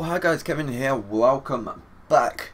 Yo, hi guys, Kevin here. Welcome back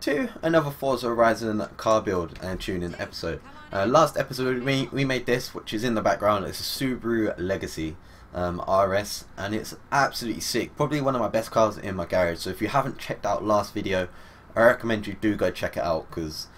to another Forza Horizon car build and tuning episode. Uh, last episode we, we made this, which is in the background. It's a Subaru Legacy um, RS, and it's absolutely sick. Probably one of my best cars in my garage. So if you haven't checked out last video, I recommend you do go check it out because,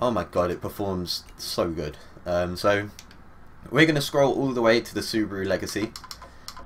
oh my god, it performs so good. Um, so we're going to scroll all the way to the Subaru Legacy.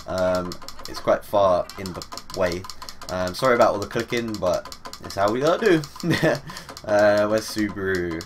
Um, it's quite far in the way. Um, sorry about all the clicking, but it's how we gotta do. uh, where's Subaru?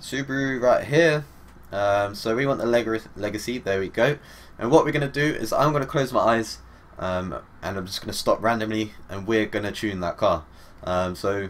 Subaru right here. Um, so we want the leg legacy. There we go. And what we're gonna do is I'm gonna close my eyes, um, and I'm just gonna stop randomly, and we're gonna tune that car. Um, so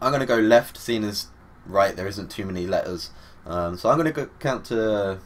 I'm gonna go left, seeing as right there isn't too many letters. Um, so I'm gonna go count to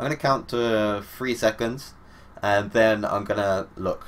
I'm to count to three seconds and then I'm to look.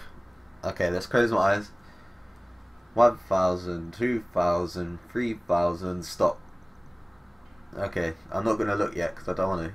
Okay, let's close my eyes. 1,000, 2,000, 3,000, stop. Okay, I'm not going to look yet because I don't want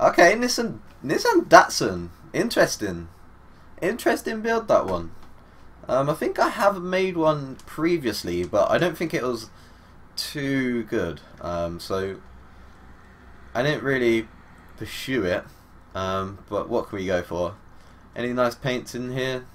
to. Okay, Nissan, Nissan Datsun. Interesting. Interesting build, that one. Um, I think I have made one previously, but I don't think it was too good. Um, so I didn't really pursue it. Um, but what can we go for? Any nice paints in here?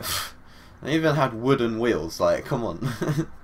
I even had wooden wheels, like, come on.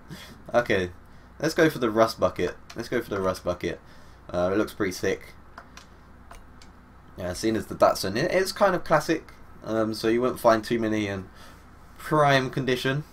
okay, let's go for the rust bucket. Let's go for the rust bucket. Uh, it looks pretty sick. Yeah, seen as the Datsun. It is kind of classic, um, so you won't find too many in prime condition.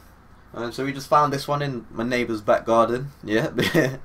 Um, so we just found this one in my neighbour's back garden. Yeah,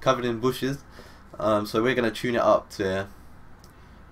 covered in bushes. Um, so we're going to tune it up to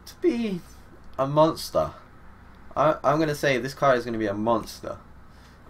to be a monster. I, I'm going to say this car is going to be a monster.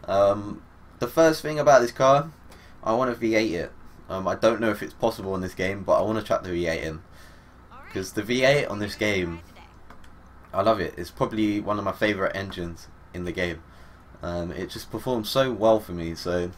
Um, the first thing about this car, I want to V8 it. Um, I don't know if it's possible in this game, but I want to chuck the V8 in. Because the V8 on this game, I love it. It's probably one of my favourite engines in the game. Um, it just performs so well for me, so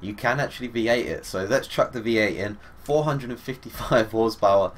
you can actually V8 it. So let's chuck the V8 in. 455 horsepower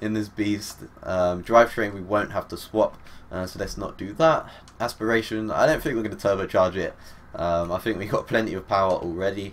in this beast. Um, drivetrain we won't have to swap, uh, so let's not do that. Aspiration, I don't think we're going to turbocharge it. Um, I think we've got plenty of power already.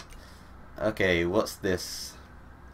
Okay, what's this?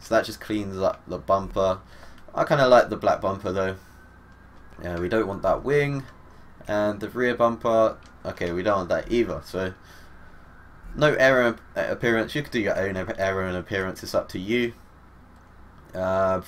So that just cleans up the bumper. I kind of like the black bumper though. Yeah, we don't want that wing. And the rear bumper, okay, we don't want that either. So no aero appearance. You could do your own aero and appearance. It's up to you. Uh,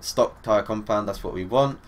stock tyre compound. That's what we want.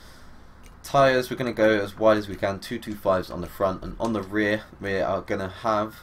Tyres, we're going to go as wide as we can. 225s on the front and on the rear we are going to have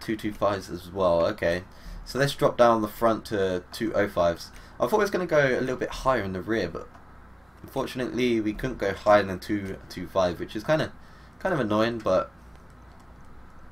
225s as well. Okay, so let's drop down the front to 205s. I thought it was going to go a little bit higher in the rear, but unfortunately we couldn't go higher than 225, which is kind of kind of annoying, but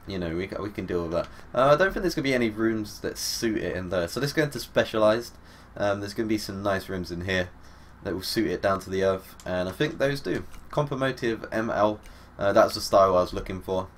you know, we, we can deal with that. Uh, I don't think there's going to be any rooms that suit it in there. So let's go into specialised. Um, there's going to be some nice rims in here that will suit it down to the earth. And I think those do. Compomotive ML. Uh, that's the style I was looking for.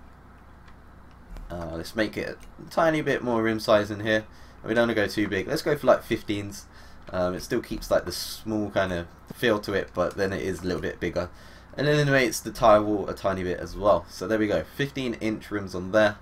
Uh, let's make it a tiny bit more rim size in here. We don't want to go too big. Let's go for like 15s. Um, it still keeps like the small kind of feel to it, but then it is a little bit bigger and it eliminates the tire wall a tiny bit as well. So there we go, 15 inch rims on there.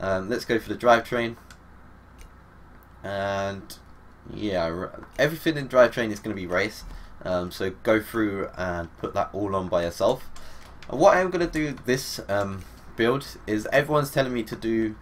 Um, let's go for the drivetrain. And yeah, everything in drivetrain is going to be race. Um, so go through and put that all on by yourself. And what I'm going to do this um, build is everyone's telling me to do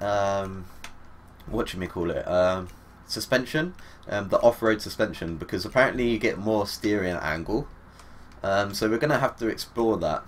um, what should we call it? Um, suspension, um, the off-road suspension, because apparently you get more steering angle um, so we're going to have to explore that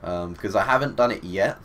because um, I haven't done it yet.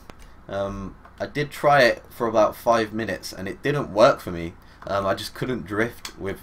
Um, I did try it for about five minutes and it didn't work for me. Um, I just couldn't drift with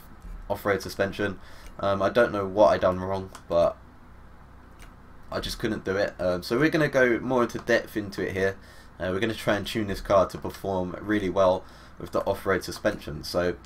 off-road suspension. Um, I don't know what I done wrong, but I just couldn't do it. Um, so we're going to go more into depth into it here. Uh, we're going to try and tune this car to perform really well with the off-road suspension. So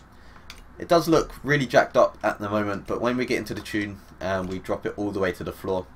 it does look really jacked up at the moment, but when we get into the tune and we drop it all the way to the floor,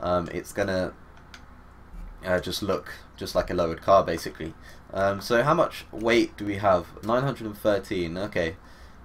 um, it's gonna uh, just look just like a lowered car basically. Um, so how much weight do we have? 913, okay.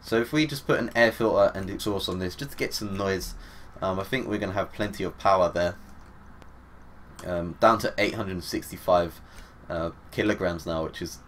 So if we just put an air filter and exhaust on this just to get some noise, um, I think we're going to have plenty of power there. um, down to 865 uh, kilograms now, which is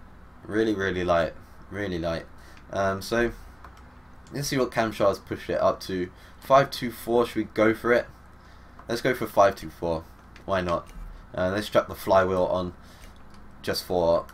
really, really light. Really light. Um, so, let's see what camshaft's pushed it up to. 524, should we go for it? Let's go for 524. Why not? Uh, let's chuck the flywheel on just for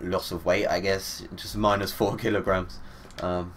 loss of weight, I guess. Just minus 4 kilograms. Um,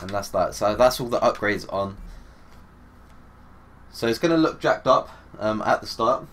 and that's that. So that's all the upgrades on. So it's going to look jacked up um, at the start.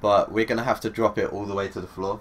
But we're going to have to drop it all the way to the floor.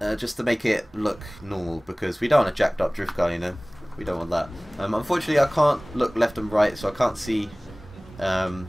Uh, just to make it look normal because we don't want a jacked up drift car, you know. We don't want that. Um, unfortunately, I can't look left and right, so I can't see um,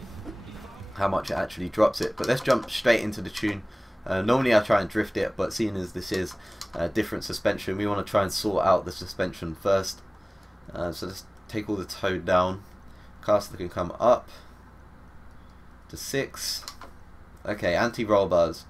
how much it actually drops it. But let's jump straight into the tune. Uh, normally I try and drift it, but seeing as this is a different suspension, we want to try and sort out the suspension first. Uh, so let's take all the toe down. Caster can come up to 6. Okay, anti-roll bars.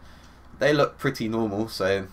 They look pretty normal, so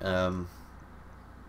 um,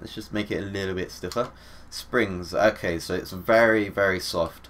let's just make it a little bit stiffer. Springs, okay, so it's very, very soft.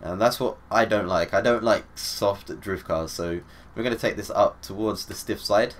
And that's what I don't like. I don't like soft drift cars, so we're going to take this up towards the stiff side.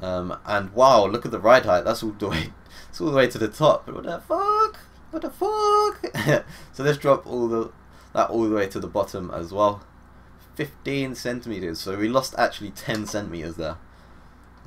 Um, and wow, look at the ride height. That's all the way, it's all the way to the top. What the fuck? What the fuck? so let's drop all the that all the way to the bottom as well. 15 centimeters. So we lost actually 10 centimeters there.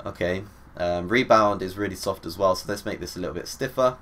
Okay. Um, rebound is really soft as well. So let's make this a little bit stiffer.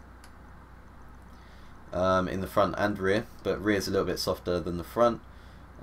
Um, in the front and rear, but rear is a little bit softer than the front.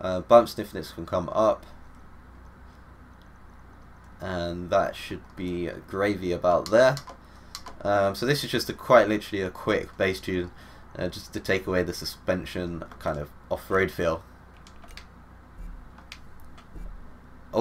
Uh, bump stiffness can come up and that should be gravy about there. Um, so this is just a quite literally a quick base tune uh, just to take away the suspension kind of off-road feel.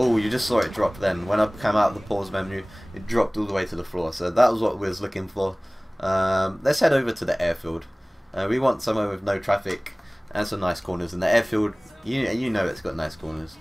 Oh, you just saw it drop then. When I came out of the pause menu, it dropped all the way to the floor. So that was what we was looking for. Um, let's head over to the airfield. Uh, we want somewhere with no traffic and some nice corners. And the airfield, you, you know it's got nice corners.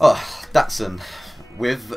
Oh, Datsun with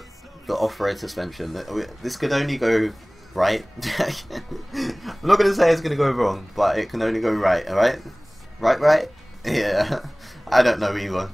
the off-road suspension. This could only go right. I'm not going to say it's going to go wrong, but it can only go right, alright? Right, right? Yeah. I don't know either.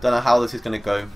Don't know how this is going to go.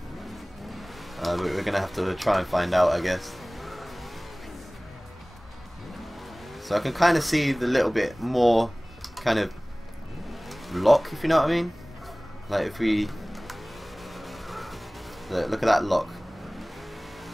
Uh, but we're going to have to try and find out, I guess. So I can kind of see the little bit more kind of lock, if you know what I mean. Like if we Look, look at that lock.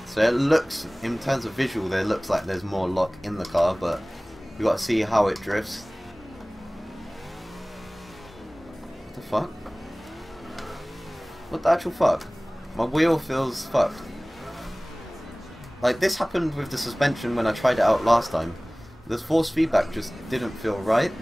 So it looks, in terms of visual, there looks like there's more lock in the car, but we got to see how it drifts. What the fuck? What the actual fuck? My wheel feels fucked. Like, this happened with the suspension when I tried it out last time. The force feedback just didn't feel right.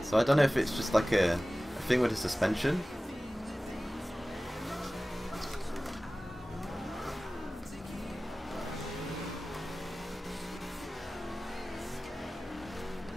So I don't know if it's just like a, a thing with the suspension.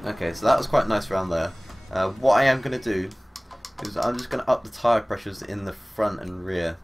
Okay, so that was quite nice around there. Uh, what I am going to do is I'm just going to up the tyre pressures in the front and rear.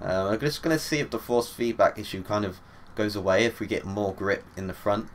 Uh, I'm just going to see if the force feedback issue kind of goes away if we get more grip in the front.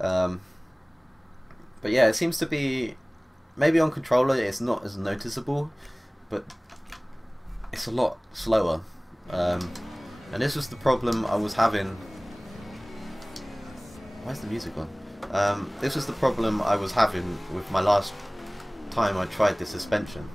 Um, but yeah, it seems to be, maybe on controller it's not as noticeable, but it's a lot slower. Um, and this was the problem I was having. Where's the music on? Um, this was the problem I was having with my last time I tried the suspension.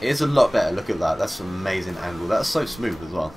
It is a lot better, look at that, that's an amazing angle, that's so smooth as well.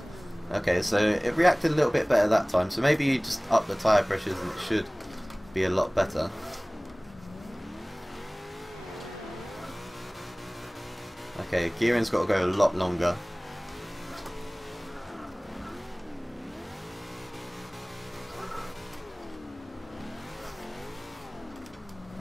Okay, so it reacted a little bit better that time, so maybe you just up the tyre pressures and it should be a lot better. Okay, gearing's got to go a lot longer.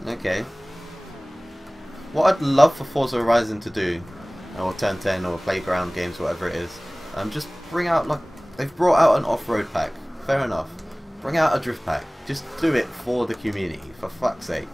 Okay. What I'd love for Forza Horizon to do, or Turn 10 or Playground games, whatever it is, um, just bring out, like, they've brought out an off-road pack. Fair enough. Bring out a drift pack. Just do it for the community, for fuck's sake.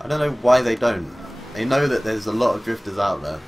I don't know why they don't. They know that there's a lot of drifters out there.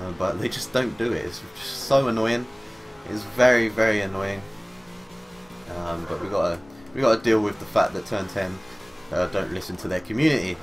Uh, but they just don't do it. It's just so annoying. It's very, very annoying. Um, but we gotta we gotta deal with the fact that Turn 10 uh, don't listen to their community.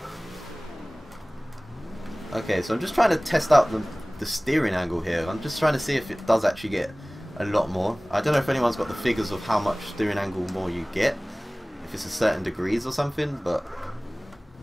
Okay, so I'm just trying to test out the the steering angle here. I'm just trying to see if it does actually get a lot more. I don't know if anyone's got the figures of how much steering angle more you get, if it's a certain degrees or something, but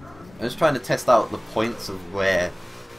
I'm just trying to test out the points of where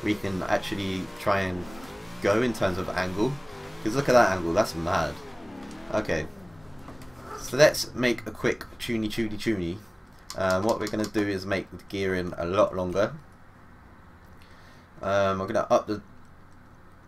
we can actually try and go in terms of angle. Because look at that angle, that's mad. Okay, so let's make a quick tuny tuny tuny. Um, what we're going to do is make the gearing a lot longer. Um, I'm going to up the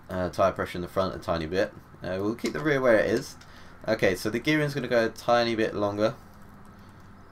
uh, tyre pressure in the front a tiny bit. Uh, we'll keep the rear where it is. Okay, so the gearing's going to go a tiny bit longer.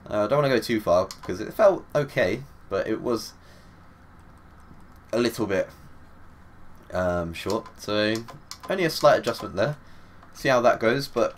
Uh, I don't want to go too far because it felt okay, but it was a little bit um, short. So only a slight adjustment there. See how that goes, but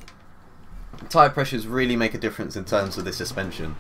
tyre pressures really make a difference in terms of the suspension.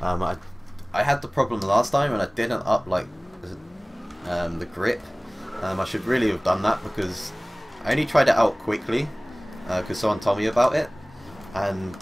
Um, I, I had the problem last time and I didn't up like um, the grip. Um, I should really have done that because I only tried it out quickly because uh, someone told me about it and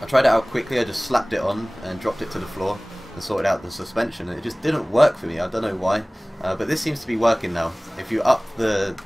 I tried it out quickly, I just slapped it on and dropped it to the floor and sorted out the suspension it just didn't work for me, I don't know why uh, but this seems to be working now. If you up the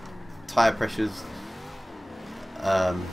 tyre pressures um,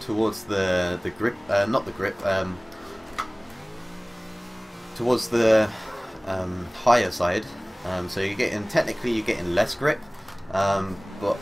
towards the the grip, uh, not the grip, um, towards the um, higher side. Um, so you're getting technically you're getting less grip, um, but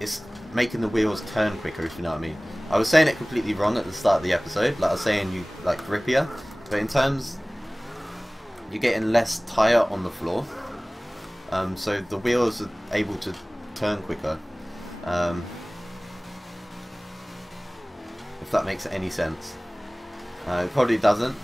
it's making the wheels turn quicker. If you know what I mean. I was saying it completely wrong at the start of the episode. Like I was saying, you like grippier, but in terms you're getting less tire on the floor. Um, so the wheels are able to turn quicker. Um, if that makes any sense. Uh, it probably doesn't,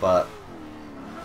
but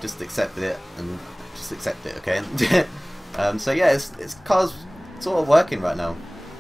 just accept it and just accept it, okay? um, so yeah, it's, it's car's sort of working right now.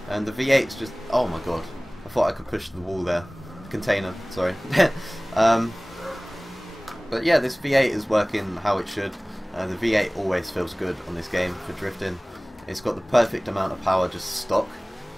And the V8's just, oh my god. I thought I could push the wall there. Container, sorry. um, but yeah, this V8 is working how it should. Uh, the V8 always feels good on this game for drifting. It's got the perfect amount of power just stock.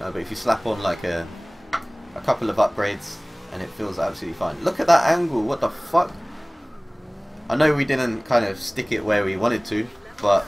Uh, but if you slap on like a, a couple of upgrades, and it feels absolutely fine. Look at that angle, what the fuck? I know we didn't kind of stick it where we wanted to, but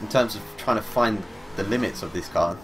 in terms of trying to find the limits of this car,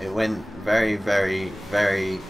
it went very, very, very,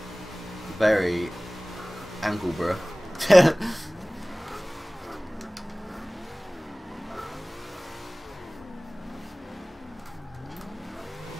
very angle, bro.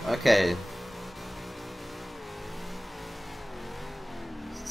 okay,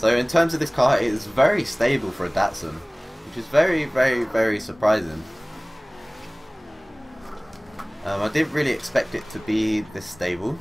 So in terms of this car, it is very stable for a Datsun, which is very, very, very surprising. Um, I didn't really expect it to be this stable.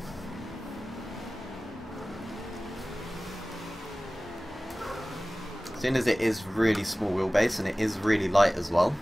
Seeing as it is really small wheelbase and it is really light as well,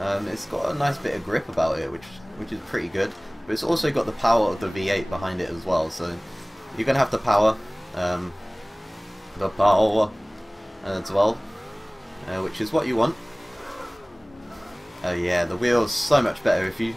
um, it's got a nice bit of grip about it, which which is pretty good. But it's also got the power of the V8 behind it as well, so you're going to have the power. Um, the power as well, uh, which is what you want. Oh uh, yeah, the wheel's so much better. If you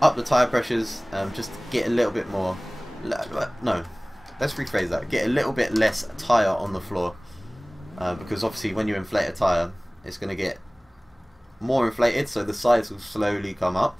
up the tyre pressures, um, just get a little bit more, no, let's rephrase that, get a little bit less tyre on the floor, uh, because obviously when you inflate a tyre, it's going to get more inflated, so the sides will slowly come up,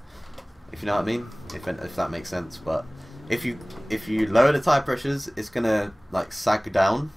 if you know what I mean, if, if that makes sense, but if you if you lower the tyre pressures, it's going to like sag down,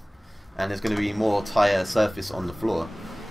and there's going to be more tyre surface on the floor.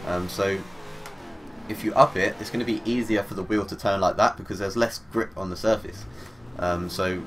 Um, so if you up it, it's going to be easier for the wheel to turn like that because there's less grip on the surface. Um, so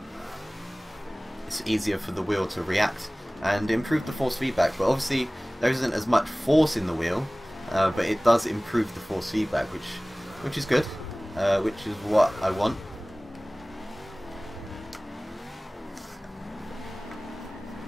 it's easier for the wheel to react and improve the force feedback. But obviously there isn't as much force in the wheel, uh, but it does improve the force feedback, which which is good, uh, which is what I want.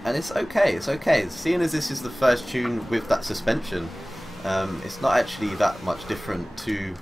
And it's okay, it's okay. Seeing as this is the first tune with that suspension, um, it's not actually that much different to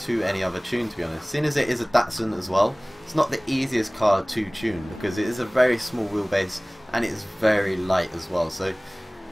to any other tune to be honest. Seeing as it is a Datsun as well, it's not the easiest car to tune because it is a very small wheelbase and it is very light as well. So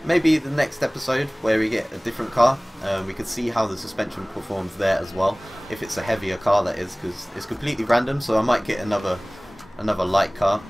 maybe the next episode where we get a different car, uh, we could see how the suspension performs there as well. If it's a heavier car that is, because it's completely random. So I might get another another light car.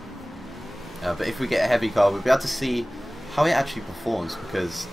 Uh, but if we get a heavy car, we'll be able to see how it actually performs because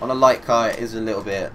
on a light car it is a little bit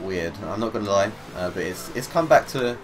weird. I'm not gonna lie, uh, but it's it's come back to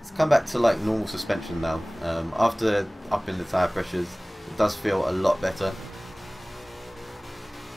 it's come back to like normal suspension now. Um, after upping the tire pressures, it does feel a lot better.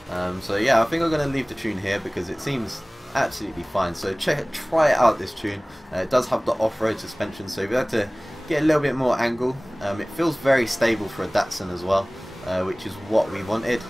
Um, so yeah, I think I'm gonna leave the tune here because it seems absolutely fine. So check, try it out this tune. Uh, it does have the off-road suspension, so we have to get a little bit more angle. Um, it feels very stable for a Datsun as well, uh, which is what we wanted.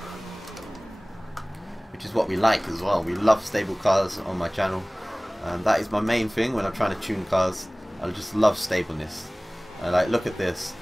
Which is what we like as well. We love stable cars on my channel. And that is my main thing when I'm trying to tune cars. I just love stableness. I like, look at this.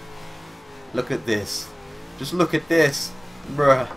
Look at this. Just look at this. Bruh.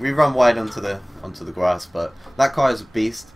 We run wide onto the onto the grass, but that car is a beast.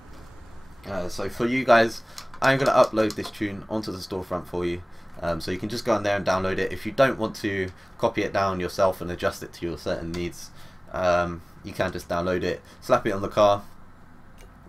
Uh, so for you guys, I'm going to upload this tune onto the storefront for you. Um, so you can just go in there and download it. If you don't want to copy it down yourself and adjust it to your certain needs, um, you can just download it, slap it on the car,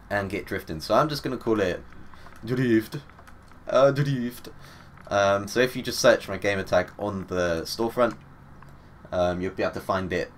and get drifting. So I'm just going to call it Drift. Uh, drift. Um, so if you just search my gamer tag on the storefront, um, you'll be able to find it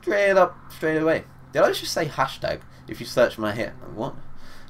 straight up, straight away. Did I just say hashtag? If you search my hit, what?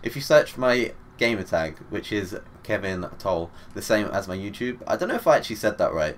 If you search my gamer tag, which is Kevin Toll, the same as my YouTube. I don't know if I actually said that right.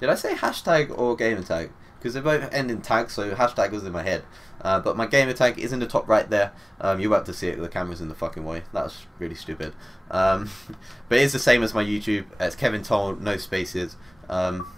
Did I say hashtag or gamer tag? Because they both end in tag, so hashtag was in my head. Uh, but my gamer tag is in the top right there. Um, you won't have to see it, the camera's in the fucking way. That was really stupid. Um, but it's the same as my YouTube. It's Kevin Toll, no spaces. Um,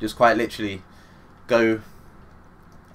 just quite literally go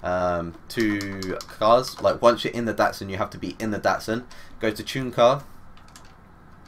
um, to cars. Like once you're in the Datsun, you have to be in the Datsun. Go to tune car.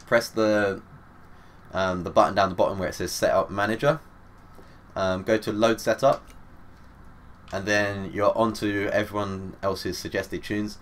Press the um, the button down the bottom where it says setup manager. Um, go to load setup, and then you're onto everyone else's suggested tunes.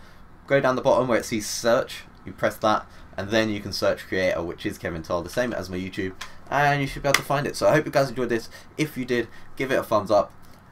Go down the bottom where it says search. You press that, and then you can search creator, which is Kevin Toll, the same as my YouTube, and you should be able to find it. So I hope you guys enjoyed this. If you did, give it a thumbs up